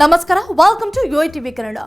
ನಮಸ್ಕಾರ welcome to U TV Kannada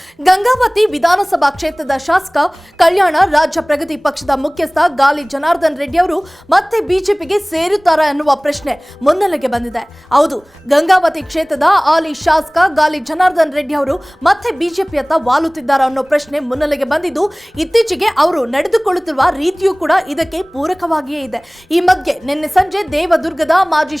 Gangavathi ವಿಧಾನಸಭಾ ಕ್ಷೇತ್ರದ ಶಾಸಕ ಕಲ್ಯಾಣ, ರಾಜ್ಯ ಪ್ರಗತಿ ಪಕ್ಷದ ಮುಖ್ಯಸ್ಥ ಗಾಲಿ ಜನಾರ್ದನ್ ರೆಡ್ಡಿ ಅವರು ಮತ್ತೆ ಬಿಜೆಪಿಗೆ ಸೇರುತ್ತಾರಾ ಎನ್ನುವ ಪ್ರಶ್ನೆ ಮುನ್ನೆಲೆಗೆ ಬಂದಿದೆ. ಹೌದು, ಗಂಗಾವತಿ ಕ್ಷೇತ್ರದ ಆಲಿ ಶಾಸಕ ಗಾಲಿ ಜನಾರ್ದನ್ ರೆಡ್ಡಿ ಅವರು ಮತ್ತೆ ಬಿಜೆಪಿಯತ್ತ ವಾಲುತ್ತಿದ್ದಾರಾ ಅನ್ನೋ ಪ್ರಶ್ನೆ ಮುನ್ನೆಲೆಗೆ ಬಂದಿದ್ದು, ಇತ್ತೀಚೆಗೆ ಅವರು ನಡೆದುಕೊಳ್ಳುತ್ತಿರುವ ರೀತಿಯೂ ಕೂಡ ಇದಕ್ಕೆ ಪೂರಕವಾಗಿಯೇ ಇದೆ. ಈ ಮಧ್ಯೆ ನಿನ್ನೆ ಸಂಜೆ ದೇವದುರ್ಗದ ಮಾಜಿ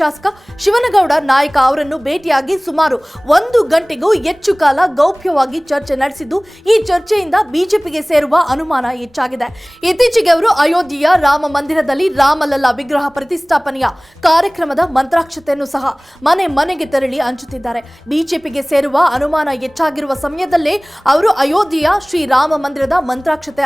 ಶಾಸಕ ಶಿವನಗೌಡ ನಾಯಕ ಅವರನ್ನು ಭೇಟಿಯಾಗಿ ಸುಮಾರು ಒಂದು ಗಂಟೆಗೂ ಹೆಚ್ಚು ಕಾಲ ಗೌಪ್ಯವಾಗಿ ಚರ್ಚೆ ನಡೆಸಿದ್ದು, ಈ ಚರ್ಚೆಯಿಂದ ಬಿಜೆಪಿಗೆ ಸೇರುವ ಅನುಮಾನ ಹೆಚ್ಚಾಗಿದೆ. ಇತ್ತೀಚೆಗೆ ಅವರು ಅಯೋಧ್ಯೆಯ ರಾಮ ಮಂದಿರದಲ್ಲಿ ರಾಮಲಲ್ಲ ವಿಗ್ರಹ ಪ್ರತಿಷ್ಠಾಪನೆಯ ಕಾರ್ಯಕ್ರಮದ ಮಂತ್ರಾಕ್ಷತೆಯನ್ನು ಸಹ ಮನೆ ಮನೆಗೆ ತೆರಳಿ ಹಂಚುತ್ತಿದ್ದಾರೆ. ಬಿಜೆಪಿಗೆ ಸೇರುವ ಅನುಮಾನ ಹೆಚ್ಚಾಗಿರುವ ಸಮಯದಲ್ಲೇ ಅವರು ಅಯೋಧ್ಯೆಯ ಶ್ರೀ ರಾಮ ಮಂದಿರದ ಮಂತ್ರಾಕ್ಷತೆ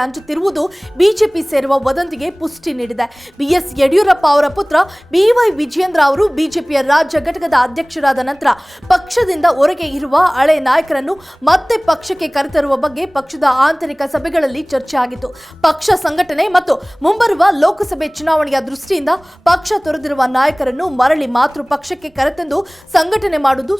ಹಂಚುತ್ತಿರುವುದು ಬಿಜೆಪಿ ಸೇರುವ ವದಂತಿಗೆ ಪುಷ್ಟಿ ನೀಡಿದೆ. ಬಿಎಸ್ ಯಡಿಯೂರಪ್ಪ ಅವರ ಪುತ್ರ ಬಿವೈ ವಿಜಯೇಂದ್ರ ಅವರು ಬಿಜೆಪಿಯ ರಾಜ್ಯ ಘಟಕದ ಅಧ್ಯಕ್ಷರಾದ ನಂತರ ಪಕ್ಷದಿಂದ ಹೊರಗೆ ಇರುವ ಹಳೆ ನಾಯಕರನ್ನು ಮತ್ತೆ ಪಕ್ಷಕ್ಕೆ ಕರೆತರುವ ಬಗ್ಗೆ ಪಕ್ಷದ ಆಂತರಿಕ ಸಭೆಗಳಲ್ಲಿ ಚರ್ಚೆ ಆಗಿತ್ತು. ಪಕ್ಷ ಸಂಘಟನೆ ಮತ್ತು ಮುಂಬರುವ ಲೋಕಸಭೆ ಚುನಾವಣೆಯ ದೃಷ್ಟಿಯಿಂದ ಪಕ್ಷ ತೊರೆದಿರುವ ನಾಯಕರನ್ನು ಮರಳಿ ಮಾತೃ ಪಕ್ಷಕ್ಕೆ ಕರೆತಂದು ಸಂಘಟನೆ ಮಾಡುವುದು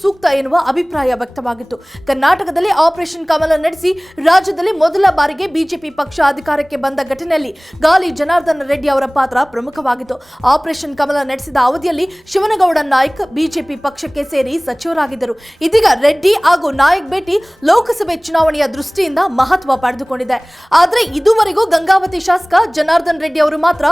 ಸೂಕ್ತ ಎನ್ನುವ ಅಭಿಪ್ರಾಯ ವ್ಯಕ್ತವಾಗಿತ್ತು. ಕರ್ನಾಟಕದಲ್ಲಿ ಆಪರೇಷನ್ ಕಮಲ ನಡೆಸಿ ರಾಜ್ಯದಲ್ಲಿ ಮೊದಲ ಬಾರಿಗೆ ಬಿಜೆಪಿ ಪಕ್ಷ ಅಧಿಕಾರಕ್ಕೆ ಬಂದ ಘಟನೆಯಲ್ಲಿ ಗಾಲಿ ಜನಾರ್ದನ ರೆಡ್ಡಿ ಅವರ ಪಾತ್ರ ಪ್ರಮುಖವಾಗಿತ್ತು. ಆಪರೇಷನ್ ಕಮಲ ನಡೆಸಿದ ಅವಧಿಯಲ್ಲಿ ಶಿವನಗೌಡ ನಾಯ್ಕ್ ಬಿಜೆಪಿ ಪಕ್ಷಕ್ಕೆ ಸೇರಿ ಸಚಿವರಾಗಿದ್ದರು. ಇದೀಗ ರೆಡ್ಡಿ ಹಾಗೂ ನಾಯಕ್ ಭೇಟಿ ಲೋಕಸಭೆ ಚುನಾವಣೆಯ ದೃಷ್ಟಿಯಿಂದ ಮಹತ್ವ ಪಡೆದುಕೊಂಡಿದೆ. ಆದರೆ ಇದುವರೆಗೂ ಗಂಗಾವತಿ ಶಾಸಕ ಜನಾರ್ದನ್ ರೆಡ್ಡಿ ಅವರು ಮಾತ್ರ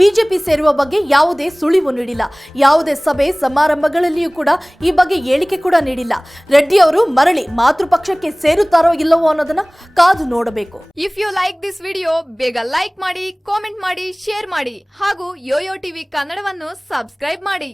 ಬಿಜೆಪಿ ಸೇರುವ ಬಗ್ಗೆ ಯಾವುದೇ ಸುಳಿವು ನೀಡಿಲ್ಲ. ಯಾವುದೇ ಸಭೆ ಸಮಾರಂಭಗಳಲ್ಲಿಯೂ ಕೂಡ ಈ ಬಗ್ಗೆ ಹೇಳಿಕೆ ಕೂಡ ನೀಡಿಲ್ಲ. ರೆಡ್ಡಿ ಅವರು ಮರಳಿ ಮಾತೃಪಕ್ಷಕ್ಕೆ ಸೇರುತ್ತಾರೋ ಇಲ್ಲವೋ ಅನ್ನೋದನ್ನ ಕಾದು ನೋಡಬೇಕು. If you like this video ಬೇಗ ಲೈಕ್ ಮಾಡಿ ಕಾಮೆಂಟ್ ಮಾಡಿ ಶೇರ್ ಮಾಡಿ ಹಾಗೂ ಯೋಯೋ ಟಿವಿ ಕನ್ನಡವನ್ನು ಸಬ್ಸ್ಕ್ರೈಬ್ ಮಾಡಿ.